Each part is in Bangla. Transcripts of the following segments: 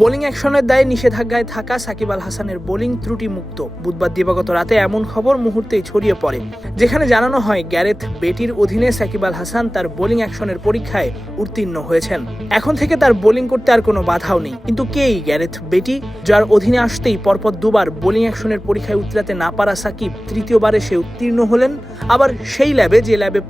বোলিং অ্যাকশনের দায়ে নিষেধাজ্ঞায় থাকা সাকিব আল হাসানের বোলিং ত্রুটি মুক্ত। বুধবার দিবাগত রাতে এমন খবর মুহূর্তেই ছড়িয়ে পড়ে, যেখানে জানানো হয় গ্যারেথ বেটির অধীনে সাকিব আল হাসান তার বোলিং অ্যাকশনের পরীক্ষায় উত্তীর্ণ হয়েছেন। এখন থেকে তার বোলিং করতে আর কোনো বাধাও নেই। কিন্তু কেই গ্যারেথ বেটি, যার অধীনে আসতেই পরপর দুবার বোলিং অ্যাকশনের পরীক্ষায় উতরাতে না পারা সাকিব তৃতীয়বারে সে উত্তীর্ণ হলেন, আবার সেই ল্যাবে যে ল্যাবে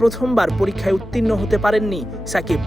প্রথমবার পরীক্ষায় উত্তীর্ণ হতে পারেননি সাকিব।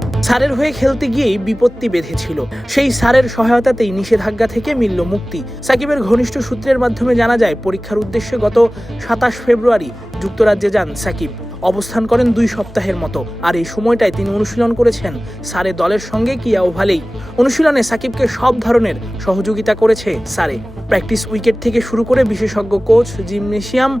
সারের হয়ে খেলতে গিয়েই বিপত্তি বেঁধেছিল। সেই সারের সহায়তাতেই নিষেধাজ্ঞা থেকে মিলল মুক্তি। সাকিবের ঘনিষ্ঠ সূত্রের মাধ্যমে জানা যায়, পরীক্ষার উদ্দেশ্যে গত সাতাশ ফেব্রুয়ারি যুক্তরাজ্যে যান সাকিব। অবস্থান করেন দুই সপ্তাহের মতো। আর এই সময়টায় তিনি অনুশীলন করেছেন সারে দলের সঙ্গে কিয়া ওভালেই। অনুশীলনে সাকিবকে সব ধরনের সহযোগিতা করেছে সারে। প্র্যাকটিস উইকেট থেকে শুরু করে বিশেষজ্ঞ কোচ, জিমনেশিয়াম,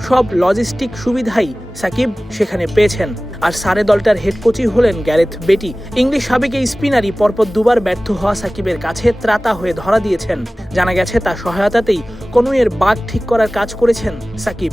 সব লজিস্টিক সুবিধাই সাকিব সেখানে পেয়েছেন। আর সারে দলটার হেড কোচই হলেন গ্যারেথ বেটি। ইংলিশ সাবেক এই স্পিনারই পরপর দুবার ব্যর্থ হওয়া সাকিবের কাছে ত্রাতা হয়ে ধরা দিয়েছেন। জানা গেছে, তার সহায়তাতেই কনুয়ের বাঘ ঠিক করার কাজ করেছেন সাকিব।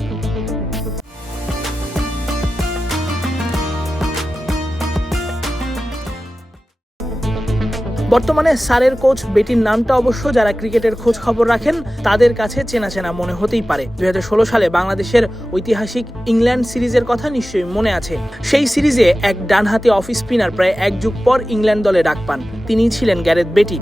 বর্তমানে সারের কোচ বেটির নামটা অবশ্য যারা ক্রিকেটের খোঁজ খবর রাখেন, তাদের কাছে চেনা চেনা মনে হতেই পারে। দু হাজার ষোলো সালে বাংলাদেশের ঐতিহাসিক ইংল্যান্ড সিরিজের কথা নিশ্চয়ই মনে আছে। সেই সিরিজে এক ডানহাতি অফ স্পিনার প্রায় এক যুগ পর ইংল্যান্ড দলে ডাক পান। তিনি ছিলেন গ্যারেথ বেটি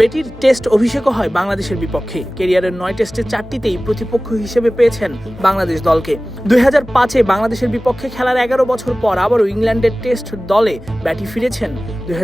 বেটির টেস্ট অভিষেকও হয় বাংলাদেশের বিপক্ষে। কেরিয়ারের নয় টেস্টে চারটিতেই প্রতিপক্ষ হিসেবে পেয়েছেন বাংলাদেশ দলকে। দুই হাজার পাঁচে বাংলাদেশের বিপক্ষে খেলার এগারো বছর পর আবারও ইংল্যান্ডের টেস্ট দলে ব্যাটি ফিরেছেন। দুই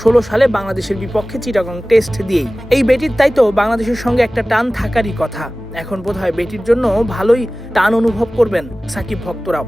ষোলো সালে বাংলাদেশের বিপক্ষে চিটাগং টেস্ট দিয়েই। এই বেটির তাই তো বাংলাদেশের সঙ্গে একটা টান থাকারই কথা। এখন বোধহয় বেটির জন্য ভালোই টান অনুভব করবেন সাকিব ভক্তরাও।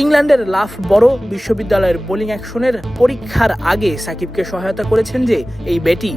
ইংল্যান্ডের লাফ বড় বিশ্ববিদ্যালয়ের বোলিং অ্যাকশনের পরীক্ষার আগে সাকিবকে সহায়তা করেছেন যে এই বেটি।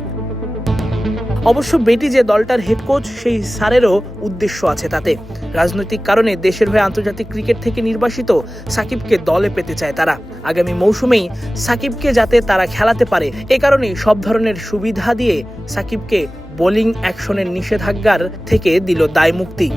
অবশ্য বেটি যে দলটার হেড কোচ সেই সারেরও উদ্দেশ্য আছে তাতে। রাজনৈতিক কারণে দেশের হয়ে আন্তর্জাতিক ক্রিকেট থেকে নির্বাসিত সাকিবকে দলে পেতে চায় তারা। আগামী মৌসুমেই সাকিবকে যাতে তারা খেলাতে পারে, এ কারণেই সব ধরনের সুবিধা দিয়ে সাকিবকে বোলিং অ্যাকশনের নিষেধাজ্ঞার থেকে দিল দায় মুক্তি।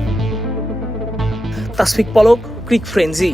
তাসফিক পলক, ক্রিক ফ্রেন্জি